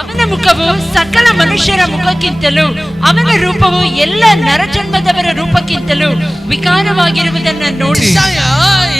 ಅವನ ಮುಖವು ಸಕಲ ಮನುಷ್ಯರ ಮುಖಕ್ಕಿಂತಲೂ ಅವನ ರೂಪವು ಎಲ್ಲ ನರಜನ್ಮದವರ ರೂಪಕ್ಕಿಂತಲೂ ವಿಕಾರವಾಗಿರುವುದನ್ನ ನೋಡಿ ஏசாயா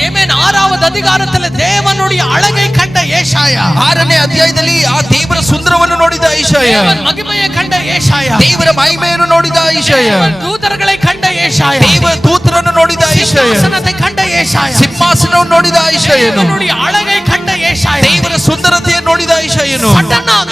ஏமேன் ஆறாவது அதிகாரத்துல தேவனுடைய அழகை கண்ட ஏசாயா ಆರನೇ ಅಧ್ಯಾಯದಲ್ಲಿ ಆ ದೇವರ ಸುಂದರವನ್ನು ನೋಡಿದ ಐಶಾಯ தேவன் மகிமையை கண்ட ஏசாயா ದೇವರ ಮಹಿಮೆಯನ್ನು ನೋಡಿದ ಐಶಾಯ தேவன் தூதர்களை கண்ட ஏசாயா ದೇವ ದೂತರನ್ನು ನೋಡಿದ ಐಶಾಯ சிம்மாசனத்தை கண்ட ஏசாயா ಸಿಂಹಾಸನವನ್ನು ನೋಡಿದ ಐಶಾಯನು தேவனுடைய அழகை கண்ட ஏசாயா ದೇವರ ಸುಂದರತೆಯನ್ನು ನೋಡಿದ ಐಶಾಯನು சட்டனாக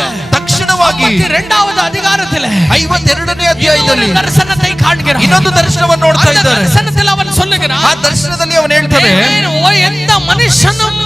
ತಕ್ಷಣವಾಗಿ இரண்டாவது அதிகாரத்துல ಐವತ್ತೆರಡನೇ ஒரு ಅಧ್ಯಾಯದಲ್ಲಿ தரிசனத்தை காண்கிறான் ಇನ್ನೊಂದು ದರ್ಶನವನ್ನು ನೋಡ್ತಾ அந்த ಇದ್ದಾರೆ தரிசனத்தில் அவன் ಆ சொல்லுகிறான் ದರ್ಶನದಲ್ಲಿ ಅವನು ಹೇಳ್ತಾನೆ "தேவன் ஓ எந்த மனுஷனும்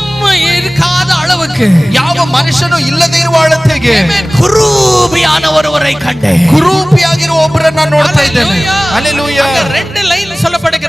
இருக்காத அளவுக்கு ಯಾವ ಮನುಷ್ಯನು ಇಲ್ಲದೆ ಇರುವ ಅಳತೆಗೆ தேவன் குரூபியான ஒருவரை கண்டேன் ಕುರೂಪಿಯಾಗಿರುವ ಒಬ್ಬರನ್ನ ನಾನು ನೋಡ್ತಾ ಇದ್ದೇನೆ ಅಲ್ಲೆಲೂಯ அங்க ரெண்டு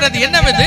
லைன் சொல்லப்படுகிறது என்னவது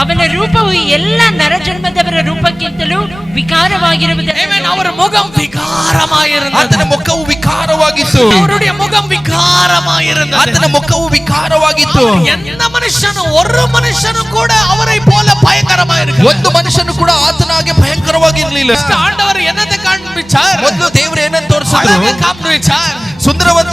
ಅವನ ರೂಪವು ಎಲ್ಲ ನರಜನ್ಮದವರ ರೂಪಕ್ಕಿಂತಲೂ ವಿಕಾರವಾಗಿರುವುದನ್ನು தேவன் ನೋಡಿ. அவர் முகம் விகாரமாயிருந்தது ಆತನ ಮುಖವು ವಿಕಾರವಾಗಿತ್ತು அவருடைய முகம் விகாரமாயிருந்தது ಆತನ ಮುಖವು ವಿಕಾರವಾಗಿತ್ತು எந்த மனுஷனும் ஒரு மனுஷனும் கூட அவரை போல பயங்கரமா இருக்கு ಒಂದು ಮನುಷ್ಯನು ಕೂಡ ಆತನ ಹಾಗೆ ಭಯಂಕರವಾಗಿರ್ಲಿಲ್ಲ ஆண்டவர் என்னத்தை காண்பிச்சார் ಮೊದಲು ದೇವರು ಏನಂತ ತೋರಿಸಿದ್ರು அழகை காண்பிச்சார் ಸುಂದರವನ್ನು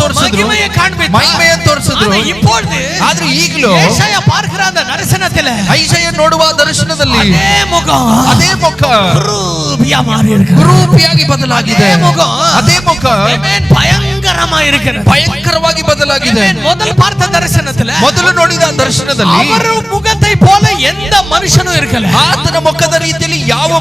ತೋರಿಸಿದ್ರು மகிமையை காண்பித்தார் ಮಹಿಮೆಯನ್ನು ತೋರಿಸಿದ್ರು ஆனா இப்பொழுது ಆದ್ರೆ ಈಗಲೂ ஏசாயா பார்க்கிற அந்த தரிசனத்துல ಐಶಯ ನೋಡುವ ದರ್ಶನದಲ್ಲಿ அதே முகம் ಅದೇ ಮುಖ குரூபியா மாறி இருக்கு ಕುರೂಪಿಯಾಗಿ ಬದಲಾಗಿದೆ அதே முகம் ಅದೇ ಮುಖ Amen. பயங்கரமா இருக்கிறது ಭಯಂಕರವಾಗಿ ಬದಲಾಗಿದೆ Amen. முதல் பார்த்த தரிசனத்துல ಮೊದಲು ನೋಡಿದ ದರ್ಶನದಲ್ಲಿ அவர் முகத்தை போல எந்த மனுஷனும் இருக்கல ಆತನ ಮುಖದ ರೀತಿಯಲ್ಲಿ ಯಾವ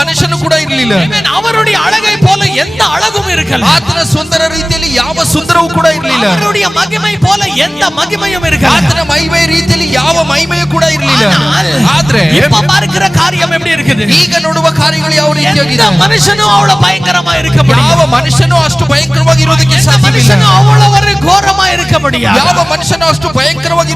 ಮನುಷ್ಯನು ಕೂಡ ಇರಲಿಲ್ಲ Amen. அவருடைய அழகை போல எந்த அழகும் இருக்கல ಆತನ ಸುಂದರ ರೀತಿಯಲ್ಲಿ ಯಾವ ಸುಂದರವೂ ಕೂಡ ಇರಲಿಲ್ಲ அவருடைய மகிமை போல எந்த மகிமையும் இருக்கல ಆತನ ಮಹಿಮೆ ರೀತಿಯಲ್ಲಿ ಯಾವ ಮಹಿಮೆಯೂ ಕೂಡ ಇರಲಿಲ್ಲ ஆனால் ಆದ್ರೆ இப்ப பார்க்கிற காரியம் எப்படி இருக்குது ಈಗ ನೋಡುವ ಕಾರ್ಯಗಳು ಯಾವ எந்த ರೀತಿಯಾಗಿದೆ மனுஷனும் அவ்வளவு பயங்கரமா இருக்க ಯಾವ முடியாது ಮನುಷ್ಯನು ಅಷ್ಟು ಭಯಂಕರವಾಗಿ ಇರೋದಕ್ಕೆ எந்த ಸಾಧ್ಯವಿಲ್ಲ மனுஷனும் அவ்வளவு ஒரு கோரமா இருக்க முடியாது ಯಾವ ಮನುಷ್ಯನು ಅಷ್ಟು ಭಯಂಕರವಾಗಿ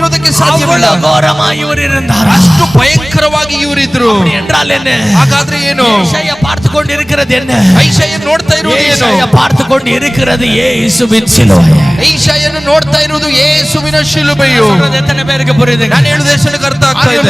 ಇರೋದಕ್ಕೆ ಸಾಧ್ಯವಿಲ್ಲ அவ்வளவு கோரமா இவர் இருந்தார் ಅಷ್ಟು ಭಯಂಕರವಾಗಿ ಇವರಿದ್ರು என்றால் என்ன ಹಾಗಾದ್ರೆ ಏನು ஏசாயா பார்த்து கொண்டு இருக்கிறது என்ன ಐಶಾಯ ನೋಡ್ತಾ ಇರುವುದು ಏನು ஏசாயா பார்த்து கொண்டு இருக்கிறது இயேசுவின் சிலுவை ಐಶಾಯನು ನೋಡ್ತಾ ಇರುವುದು ಯೇಸುವಿನ ಶಿಲುಬೆಯು சொல்றது எத்தனை பேருக்கு புரியுது ನಾನು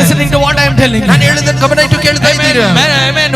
listening to what I am telling you. Amen. Amen.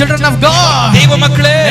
Children of God. Amen.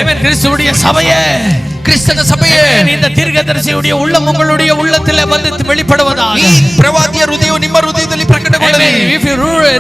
Amen. Amen. Amen. Amen. Amen. Amen. ಕ್ರಿಸ್ತನ ಸಭೆಯೇ ಇಂದ ದೀರ್ಘದರ್ಶಿಯುடைய ಉಳ್ಳ ಉங்களுடைய ಉಳ್ಳತ್ತಲೆ ಬಂದು வெளிப்படுவதாக ಈ ಪ್ರವಾದಿಯ ಹೃದಯವು ನಿಮ್ಮ ಹೃದಯದಲ್ಲಿ ಪ್ರಕಟಗೊಳ್ಳಲಿ if you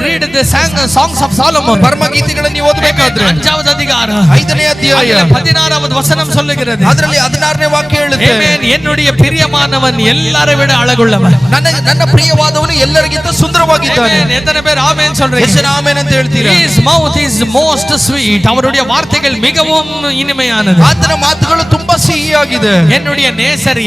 read the song songs of Solomon ಪರಮಗೀತೆಗಳನ್ನು ನೀವು ಓದಬೇಕಾದ್ರೆ ಅಂಜಾವದ ಅಧಿಕಾರ ಐದನೇ ಅಧ್ಯಾಯ பதினாறாவது வசனம் சொல்லுகிறது ಅದರಲ್ಲಿ ಹದಿನಾರನೇ ವಾಕ್ಯ ಹೇಳುತ್ತೆ ಆಮೆನ್ என்னுடைய பிரியமானவன் எல்லாரை விட அழகுள்ளவன் ನನ್ನ ನನ್ನ ಪ್ರಿಯವಾದವನು ಎಲ್ಲರಿಗಿಂತ ಸುಂದರವಾಗಿದ್ದಾನೆ ಆಮೆನ್ எத்தனை பேர் ஆமென் சொல்றீங்க ಎಷ್ಟು ಆಮೆನ್ ಅಂತ ಹೇಳ್ತೀರಾ his mouth is most sweet ಅವರುடைய ವಾರ್ತೆಗಳು மிகவும் இனிமையானது ಆತನ ಮಾತುಗಳು ತುಂಬಾ ವಿಶ್ವಾಸಿಯಾಗಿದೆ ಎನ್ನುಡಿಯ ನೇಸರ್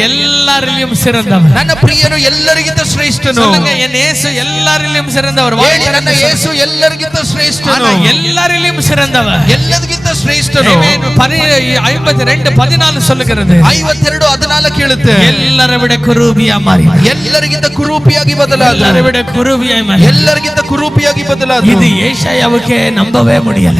ಎಲ್ಲರಲ್ಲಿಯೂ ಸಿರಂದವರು ನನ್ನ ಪ್ರಿಯನು ಎಲ್ಲರಿಗಿಂತ ಶ್ರೇಷ್ಠನು ಎನ್ ಏಸು ಎಲ್ಲರಲ್ಲಿಯೂ ಸಿರಂದವರು ನನ್ನ ಏಸು ಎಲ್ಲರಿಗಿಂತ ಶ್ರೇಷ್ಠನು ಎಲ್ಲರಲ್ಲಿಯೂ ಸಿರಂದವರು ಎಲ್ಲದಕ್ಕಿಂತ ಎಲ್ಲರಿಗಿಂತ ಶ್ರೇಷ್ಠನು Amen. பதி- ஐம்பத்தி ரெண்டு பதினாலு சொல்லுகிறது ಐವತ್ತೆರಡು ಹದಿನಾಲ್ಕು ಹೇಳುತ್ತೆ எல்லாரை விட குரூபியா மாறி ಎಲ್ಲರಿಗಿಂತ ಕುರೂಪಿಯಾಗಿ ಬದಲಾದ எல்லாரை விட குரூபியா மாறி ಎಲ್ಲರಿಗಿಂತ ಕುರೂಪಿಯಾಗಿ ಬದಲಾದ இது ஏசாயாவுக்கு நம்பவே முடியல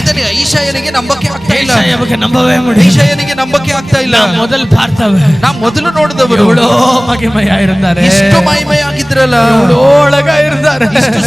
ಇದನ್ನ ಐಶಾಯನಿಗೆ ನಂಬಕ್ಕೆ ಆಗ್ತಾ ಇಲ್ಲ ஏசாயாவுக்கு நம்பவே முடியல ಐಶಾಯನಿಗೆ ನಂಬಕ್ಕೆ ಆಗ್ತಾ ಇಲ್ಲ நான் முதல் பார்த்தவர் ನಾ ಮೊದಲು ನೋಡಿದವರು எவ்வளோ மகிமையா இருந்தாரு ಇಷ್ಟು ಮಹಿಮೆಯಾಗಿದ್ರಲ್ಲ எவ்வளோ அழகா இருந்தாரு ಇಷ್ಟು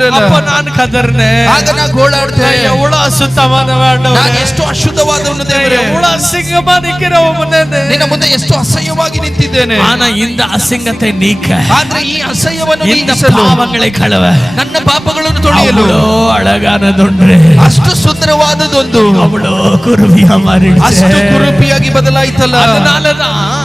ಸುಂದರವಾಗಿದ್ರಲ್ಲ அப்ப நான் கதர்னேன் ಆಗ ನಾ ಗೋಳಾಡ್ತೆ எவ்வளவு அசுத்தமான ನಾನು வேண்டாம் ಎಷ್ಟು ಅಶುದ್ಧವಾದವನು ದೇವರೇ எவ்வளவு அசிங்கமா நிக்கிறவ முன்னே ನಿನ್ನ ಮುಂದೆ ಎಷ್ಟು ಅಸಹ್ಯವಾಗಿ ನಿಂತಿದ್ದೇನೆ ஆனா இந்த அசிங்கத்தை நீக்க ಆದ್ರೆ ಈ ಅಸಹ್ಯವನ್ನು இந்த ನೀಗಿಸಲು பாவங்களை கழுவ ನನ್ನ ಪಾಪಗಳನ್ನು ತೊಳೆಯಲು அவ்வளோ அழகானதொன்று ಅಷ್ಟು ಸುಂದರವಾದದೊಂದು அவ்வளோ குருவியா மாறிடுச்சு ಅಷ್ಟು ಕುರುಪಿಯಾಗಿ ಬದಲಾಯ್ತಲ್ಲ அதனாலதான்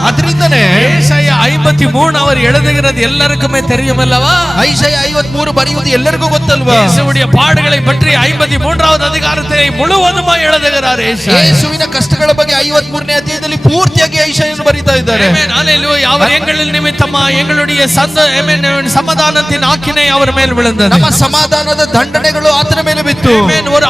ಅದರಿಂದನೇ ஏசாயா ஐம்பத்தி மூணு அவர் எழுதுகிறது எல்லாருக்குமே தெரியும் அல்லவா ಐಶಯ ಐವತ್ ಮೂರು ಬರೆಯುವುದು ಎಲ್ಲರಿಗೂ ಗೊತ್ತಲ್ವಾ இயேசுவுடைய பாடுகளை பற்றி ஐம்பத்தி மூன்றாவது அதிகாரத்தை முழுவதுமாய் எழுதுகிறார் ஏசாயா. ಯೇಸುವಿನ ಕಷ್ಟಗಳ ಬಗ್ಗೆ ಐವತ್ ಮೂರನೇ ಅಧ್ಯಾಯದಲ್ಲಿ ಪೂರ್ತಿಯಾಗಿ ಐಶಯನ್ನು ಬರೀತಾ ಇದ್ದಾರೆ Amen. Hallelujah. அவர் எங்களின் நிமித்தமா எங்களுடைய சந்த Amen. சமாதானத்தின் ஆக்கினை அவர் மேல் விழுந்தது ನಮ್ಮ ಸಮಾಧಾನದ ದಂಡನೆಗಳು ಆತನ ಮೇಲೆ ಬಿತ್ತು Amen. ஒரு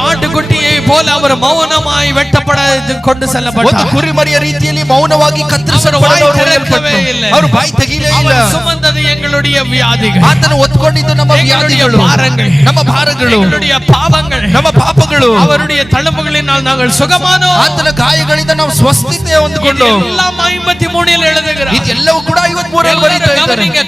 ஆட்டுக்குட்டியை போல அவர் மௌனமாய் வெட்டப்பட கொண்டு ಒಂದು செல்லப்பட்டார் ಕುರಿಮರಿಯ ರೀತಿಯಲ್ಲಿ ಮೌನವಾಗಿ ಕತ್ತರಿಸಲ್ಪಡಲು ಅವರು ಅವರು ಬಾಯಿ ಒಯ್ಯಲ್ಪಟ್ಟರು. ತೆರೆಕವೇ ಇಲ್ಲ. ಅವರು ಬಾಯಿ ತೆಗೀಲೇ ಇಲ್ಲ அவர் சுமந்தது எங்களுடைய வியாதிகள் ಆತನು ಒತ್ಕೊಂಡಿದ್ದು ನಮ್ಮ எங்களுடைய பாரங்கள் நம்ம பாரಗಳು நம்முடைய ಪಾಪಗಳು ನಮ್ಮ ಪಾಪಗಳು ಅವರುடைய ತಳಮುಗಳಿಂದ ನಾವು ಸುಗಮಾನೋ ಆತನ ಗಾಯಗಳಿಂದ ನಾವು ಸ್ವಸ್ಥತೆ ಹೊಂದಿಕೊಂಡು ಎಲ್ಲ ಐವತ್ತಿ ಮೂಡಿಯಲ್ಲಿ ಎಳೆದಿದ್ದಾರೆ ಇದೆಲ್ಲವೂ ಕೂಡ ಐವತ್ ಮೂರಲ್ಲಿ ಬರೀತಾ ಇದ್ದಾರೆ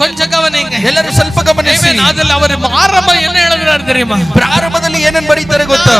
ಕೊಂಚ ಗಮನಿಂಗ ಎಲ್ಲರೂ ಸ್ವಲ್ಪ ಗಮನಿಸಿ ಅದ್ರಲ್ಲಿ ಅವರ ಆರಂಭ ಏನ್ ಹೇಳಿದಾರೆ தெரியுமா ಪ್ರಾರಂಭದಲ್ಲಿ ಏನೇನ್ ಬರೀತಾರೆ ಗೊತ್ತಾ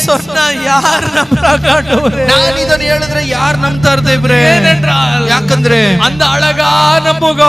ಸ್ವರ್ಣ ಯಾರ ನಾನು ಇದನ್ನ ಹೇಳಿದ್ರೆ ಯಾರು ನಂಬ್ತಾ ಇರ್ದೇವ್ರೆ ಯಾಕಂದ್ರೆ ಅಂದ ಅಳಗಾನ ಮುಗ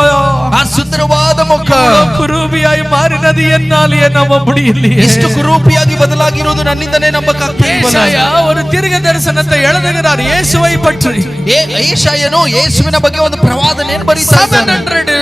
ಆ ಸುಂದರವಾದ ಮುಖ ಕುರುಬಿಯಾಯಿ ಮಾರಿನದಿ ಎನ್ನಾಲಿ ಎನ್ನ நம்ப முடியலையே ಎಷ್ಟು ಕುರೂಪಿಯಾಗಿ ಬದಲಾಗಿರುವುದು ನನ್ನಿಂದನೇ ನಂಬಕ್ಕಾಗ್ತಾ ಇಲ್ವಲ್ಲ? ஏசாயா ஒரு தீர்க்க தரிசனத்தை எழுதுகிறார் இயேசுவை பற்றி ಏ ಏಷಾಯನು ಯೇಸುವಿನ ಬಗ್ಗೆ ಒಂದು ಪ್ರವಾದನೆಯನ್ನು ಬರೀತಾ செவன் ಇದ್ದಾನೆ ஹண்ட்ரட்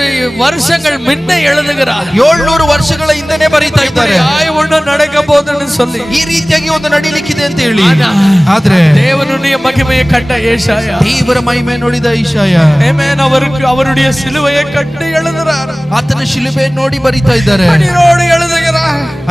வருஷங்கள் முன்ன எழுதுகிறார் ಏಳ್ನೂರು ವರ್ಷಗಳ ಹಿಂದೆನೆ ಬರೀತಾ ಇದ್ದಾರೆ இப்படியாய் ஒண்ணு நடக்க போகுதுன்னு சொல்லி ಈ ರೀತಿಯಾಗಿ ಒಂದು ನಡೀಲಿಕ್ಕಿದೆ ಅಂತ ಹೇಳಿ ஆனா, ಆದ್ರೆ தேவனுடைய மகிமையை கண்ட ஏசாயா ದೇವರ ಮಹಿಮೆ ನೋಡಿದ ಈಶಾಯ ஆமென். அவருக்கு அவருடைய சிலுவையை கண்டு எழுதுறார் ಆತನ ಶಿಲುಬೆ ನೋಡಿ ಬರೀತಾ ಇದ್ದಾರೆ கண்ணீரோடு எழுதுகிறார்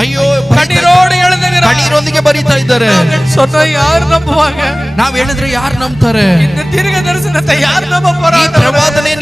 ಅಯ್ಯೋ ಕಣ್ಣೀರೋಡಿ ಹೇಳಿದ್ರೆ ಕಣ್ಣೀರೊಂದಿಗೆ ಬರೀತಾ ಇದ್ದಾರೆ. ಸ್ವತಃ ಯಾರು ನಂಬುವಾಗ ನಾವ್ ಹೇಳಿದ್ರೆ ಯಾರು ನಂಬ್ತಾರೆ? ತಿರುಗ ದರ್ಶನ ಯಾರು ನಂಬಪ್ಪ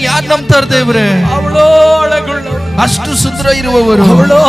ಯಾರು ನಂಬ್ತಾರೆ ದೇವ್ರೆ? ಅವಳೋಳಗುಳ್ಳ ಅಷ್ಟು ಸುಂದರ ಇರುವವರು. ಅವಳೋ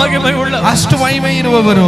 ಮಹಿಮೆ ಉಳ್ಳ ಅಷ್ಟು ಮಹಿಮೆ ಇರುವವರು.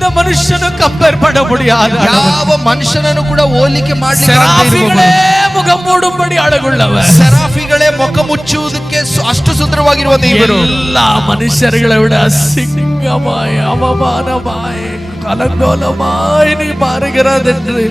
எந்த மனுஷனும் கம்பேர் பண்ண முடியாத ಯಾವ ಮನುಷ್ಯನನ್ನು ಕೂಡ ಹೋಲಿಕೆ ಮಾಡ್ಲಿಕ್ಕೆ ಆಗದೆ செராபிகளே ಇರುವವರು. முகம் மூடும்படி அழகுள்ளவர் ಸೆರಾಫಿಗಳೇ ಮುಖ ಮುಚ್ಚುವುದಕ್ಕೆ ಸು- ಅಷ್ಟು ಸುಂದರವಾಗಿರುವ ದೇವರು எல்லா மனுஷர்களை விட அசிங்கமாய் அவமானமாய் கலங்கோலமாய் நீ மாறுகிறது என்று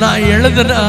நான் எழுதுனா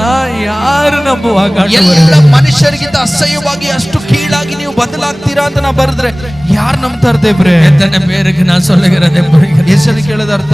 யாரு நம்புவாங்க ஆண்டவரே? ಎಲ್ಲ ಮನುಷ್ಯರಿಗಿಂತ ಅಸಹ್ಯವಾಗಿ ಅಷ್ಟು ಕೀಳಾಗಿ ನೀವು ಬದಲಾಗ್ತೀರಾ ಅಂತ ನಾ ಬರೆದ್ರೆ ಯಾರು ನಂಬ್ತಾರ ದೇವ್ರೆ எத்தனை பேருக்கு நான் சொல்லுகிறதை புரிகிறது ಹೆಸರು ಕೇಳೋದು ಅರ್ಥ